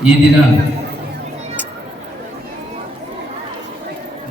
ಈ ದಿನ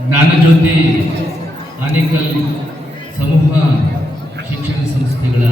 ಜ್ಞಾನಜ್ಯೋತಿ ಆನೇಕಲ್ ಸಮೂಹ ಶಿಕ್ಷಣ ಸಂಸ್ಥೆಗಳ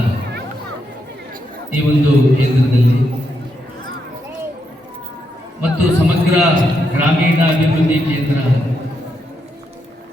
ಈ ಒಂದು ಕೇಂದ್ರದಲ್ಲಿ ಮತ್ತು ಸಮಗ್ರ ಗ್ರಾಮೀಣ ಅಭಿವೃದ್ಧಿ ಕೇಂದ್ರ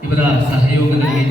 ಇವರ ಸಹಯೋಗದಲ್ಲಿ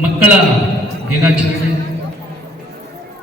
ಮಕ್ಕಳ ದಿನಾಚರಣೆ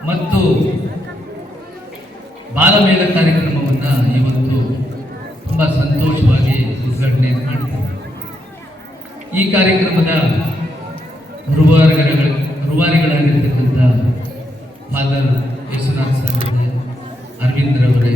ಮತ್ತು ಬಾಲಮೇಳ ಕಾರ್ಯಕ್ರಮವನ್ನು ಇವತ್ತು ತುಂಬ ಸಂತೋಷವಾಗಿ ಉದ್ಘಾಟನೆ ಮಾಡ್ತೀವಿ. ಈ ಕಾರ್ಯಕ್ರಮದ ರುವಾರಿಗಳ ರುವಾರಿಗಳಾಗಿರ್ತಕ್ಕಂಥ ಫಾದರ್ ಯಶುನಾಥ್ ಸರ್ ಅವರೇ ಅರವಿಂದ್ ರವರೇ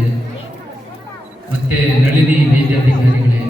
ಮತ್ತು ನಳಿನಿ ವೈದ್ಯಾಧಿಕಾರಿಗಳೇ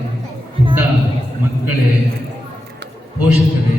ಪುಟ್ಟ ಮಕ್ಕಳೇ ಪೋಷಕರೇ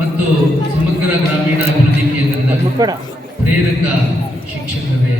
ಮತ್ತು ಸಮಗ್ರ ಗ್ರಾಮೀಣ ಅಭಿವೃದ್ಧಿ ಕೇಂದ್ರದ ಪ್ರೇರಕ ಶಿಕ್ಷಕರೇ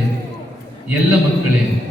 ಎಲ್ಲ ಮಕ್ಕಳೇ,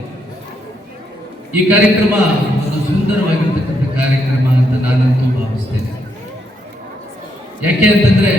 ಈ ಕಾರ್ಯಕ್ರಮ ಒಂದು ಸುಂದರವಾಗಿರ್ತಕ್ಕಂಥ ಕಾರ್ಯಕ್ರಮ ಅಂತ ನಾನಂತೂ ಭಾವಿಸ್ತೇನೆ. ಯಾಕೆ ಅಂತಂದ್ರೆ,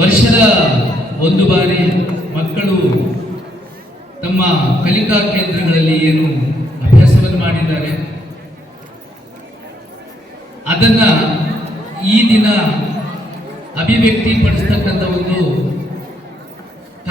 ವರ್ಷದ ಒಂದು ಬಾರಿ ಮಕ್ಕಳು ತಮ್ಮ ಕಲಿಕಾ ಕೇಂದ್ರಗಳಲ್ಲಿ ಏನು ಅಭ್ಯಾಸವನ್ನು ಮಾಡಿದ್ದಾರೆ. ಅದನ್ನ ಈ ದಿನ ಅಭಿವ್ಯಕ್ತಿ ಪಡಿಸ್ತಕ್ಕಂಥ ಒಂದು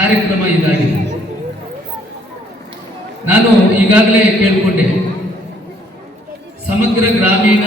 ಕಾರ್ಯಕ್ರಮ ಇದಾಗಿದೆ. ನಾನು ಈಗಾಗಲೇ ಕೇಳಿಕೊಂಡೆ, ಸಮಗ್ರ ಗ್ರಾಮೀಣ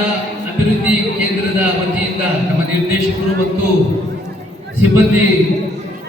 ಅಭಿವೃದ್ಧಿ ಕೇಂದ್ರದ ವತಿಯಿಂದ ನಮ್ಮ ನಿರ್ದೇಶಕರು ಮತ್ತು ಸಿಬ್ಬಂದಿ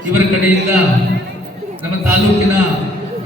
ಇವರ ಕಡೆಯಿಂದ ನಮ್ಮ ತಾಲೂಕಿನ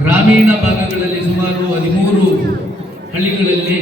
ಗ್ರಾಮೀಣ ಭಾಗಗಳಲ್ಲಿ ಸುಮಾರು ಹದಿಮೂರು ಹಳ್ಳಿಗಳಲ್ಲಿ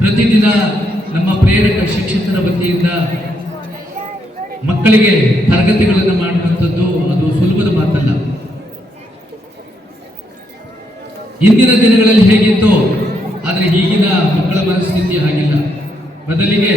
ಪ್ರತಿದಿನ ನಮ್ಮ ಪ್ರೇರಕ ಶಿಕ್ಷಕರ ವತಿಯಿಂದ ಮಕ್ಕಳಿಗೆ ತರಗತಿಗಳನ್ನು ಮಾಡುವಂಥದ್ದು ಇಂದಿನ ದಿನಗಳಲ್ಲಿ ಹೇಗಿತ್ತು? ಆದರೆ ಈಗಿನ ಮಕ್ಕಳ ಮನಸ್ಥಿತಿ ಹಾಗಿಲ್ಲ. ಬದಲಿಗೆ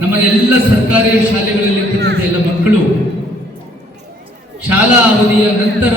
ನಮ್ಮ ಎಲ್ಲ ಸರ್ಕಾರಿ ಶಾಲೆಗಳಲ್ಲಿ ಇರ್ತಕ್ಕಂಥ ಎಲ್ಲ ಮಕ್ಕಳು ಶಾಲಾ ಅವಧಿಯ ನಂತರ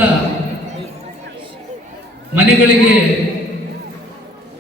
ಮನೆಗಳಿಗೆ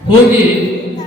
ಹೋಗಿ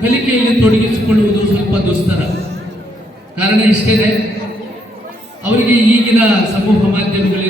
ಕಲಿಕೆಯಲ್ಲಿ ತೊಡಗಿಸಿಕೊಳ್ಳುವುದು ಸ್ವಲ್ಪ ದುಸ್ತರ. ಕಾರಣ ಇಷ್ಟೇನೆ. ಅವರಿಗೆ ಈಗಿನ ಸಮೂಹ ಮಾಧ್ಯಮಗಳಿರ್ಬೋದು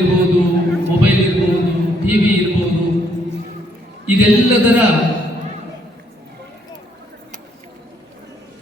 ಇದೆಲ್ಲದರ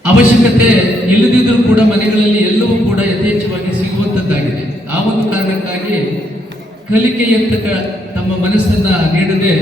ಅವಶ್ಯಕತೆ ಇಲ್ಲದಿದ್ದರೂ ಕೂಡ ಮನೆಗಳಲ್ಲಿ ಎಲ್ಲವೂ ಕೂಡ ಯಥೇಚ್ಛವಾಗಿ ಸಿಗುವಂಥದ್ದಾಗಿದೆ. ಆ ಒಂದು ಕಾರಣಕ್ಕಾಗಿ ಕಲಿಕೆ ಕ- ತಮ್ಮ ಮನಸ್ಸನ್ನ ನೀಡದೆ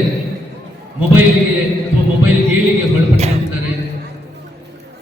ಮೊಬೈಲ್ಗೆ ಅಥವಾ ಮೊಬೈಲ್ ಗೇಳಿಗೆ ಒಳಪಟ್ಟಿರ್ತಾರೆ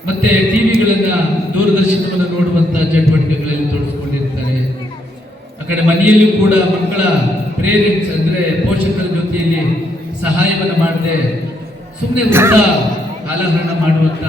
ಮತ್ತೆ ಟಿವಿಗಳನ್ನ ದೂರದರ್ಶನವನ್ನು ನೋಡುವಂತ ಚಟುವಟಿಕೆಗಳಲ್ಲಿ ತೊಡಗಿಸಿಕೊಂಡಿರ್ತಾರೆ. ಆ ಕಡೆ ಮನೆಯಲ್ಲಿಯೂ ಕೂಡ ಮಕ್ಕಳ ಪ್ರೇರೆಂಟ್ಸ್ ಅಂದ್ರೆ ಪೋಷಕರ ಜೊತೆಯಲ್ಲಿ ಸಹಾಯವನ್ನು ಮಾಡದೆ ಸುಮ್ಮನೆ ವೃತ್ತ ಕಾಲಹರಣ ಮಾಡುವಂತ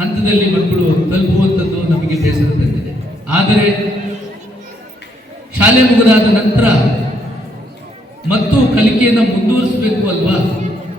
ಹಂತದಲ್ಲಿ ಮಕ್ಕಳು ತಲುಪುವಂಥದ್ದು ನಮಗೆ ಬೇಸರ ತಂದಿದೆ. ಆದರೆ ಶಾಲೆ ಮುಗಿದಾದ ನಂತರ ಮತ್ತು ಕಲಿಕೆಯನ್ನು ಮುಂದುವರಿಸಬೇಕು ಅಲ್ವಾ?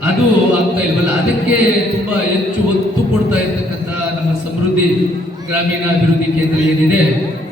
ಅದು ಆಗ್ತಾ ಇಲ್ವಲ್ಲ? ಅದಕ್ಕೆ ತುಂಬ ಹೆಚ್ಚು ಒತ್ತು ಕೊಡ್ತಾ ಇರ್ತಕ್ಕಂಥ ನಮ್ಮ ಸಮೃದ್ಧಿ ಗ್ರಾಮೀಣ ಅಭಿವೃದ್ಧಿ ಕೇಂದ್ರ ಏನಿದೆ,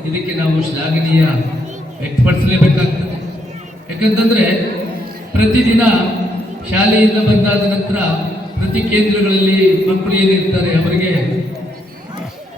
ಇದಕ್ಕೆ ನಾವು ಶ್ಲಾಘನೀಯ ವ್ಯಕ್ತಪಡಿಸಲೇಬೇಕಾಗ್ತದೆ. ಯಾಕಂತಂದ್ರೆ ಪ್ರತಿದಿನ ಶಾಲೆಯಿಂದ ಬಂದಾದ ನಂತರ ಪ್ರತಿ ಕೇಂದ್ರಗಳಲ್ಲಿ ಮಕ್ಕಳು ಏನಿರ್ತಾರೆ ಅವರಿಗೆ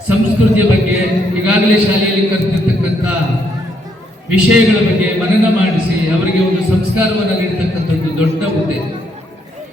ಸಂಸ್ಕೃತಿಯ ಬಗ್ಗೆ ಈಗಾಗಲೇ ಶಾಲೆಯಲ್ಲಿ ಕಲಿತಿರ್ತಕ್ಕಂಥ ವಿಷಯಗಳ ಬಗ್ಗೆ ಮನನ ಮಾಡಿಸಿ ಅವರಿಗೆ ಒಂದು ಸಂಸ್ಕಾರವನ್ನು ನೀಡತಕ್ಕಂಥದ್ದು ದೊಡ್ಡ ಹುದ್ದೆ.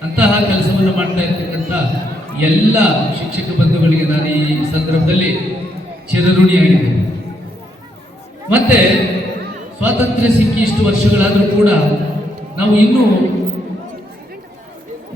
ಅಂತಹ ಕೆಲಸವನ್ನು ಮಾಡ್ತಾ ಇರ್ತಕ್ಕಂಥ ಎಲ್ಲ ಶಿಕ್ಷಕ ಬಂಧುಗಳಿಗೆ ನಾನು ಈ ಸಂದರ್ಭದಲ್ಲಿ ಚಿರಋಣಿಯಾಗಿದ್ದೇನೆ ಮತ್ತೆ ಸ್ವಾತಂತ್ರ್ಯ ಸಿಕ್ಕಿ ಇಷ್ಟು ವರ್ಷಗಳಾದರೂ ಕೂಡ ನಾವು ಇನ್ನೂ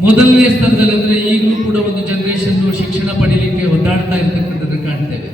ಮೊದಲನೇ ಸ್ಥಾನದಲ್ಲಿ ಅಂದರೆ ಈಗಲೂ ಕೂಡ ಒಂದು ಜನರೇಷನ್ ಶಿಕ್ಷಣ ಪಡೀಲಿಕ್ಕೆ ಒದ್ದಾಡ್ತಾ ಇರ್ತಕ್ಕಂಥದ್ದು ಕಾಣ್ತೇವೆ.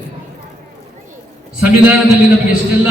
ಸಂವಿಧಾನದಲ್ಲಿ ನಮಗೆ ಎಷ್ಟೆಲ್ಲ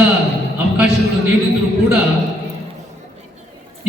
ಅವಕಾಶಗಳು ನೀಡಿದ್ರು ಕೂಡ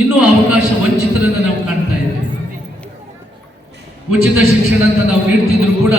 ಇನ್ನೂ ಅವಕಾಶ ವಂಚಿತರನ್ನು ನಾವು ಕಾಣ್ತಾ ಇದ್ದೇವೆ. ಉಚಿತ ಶಿಕ್ಷಣ ಅಂತ ನಾವು ನೀಡ್ತಿದ್ರು ಕೂಡ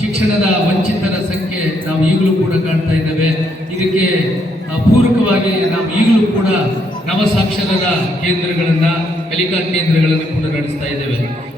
ಶಿಕ್ಷಣದ ವಂಚಿತರ ಸಂಖ್ಯೆ ನಾವು ಈಗಲೂ ಕೂಡ ಕಾಣ್ತಾ ಇದ್ದೇವೆ. ಇದಕ್ಕೆ ಅಪೂರ್ವಕವಾಗಿ ನಾವು ಈಗಲೂ ಕೂಡ ನವಸಾಕ್ಷರರ ಕೇಂದ್ರಗಳನ್ನು ಕಲಿಕಾ ಕೇಂದ್ರಗಳನ್ನು ಕೂಡ ನಡೆಸ್ತಾ ಇದ್ದೇವೆ.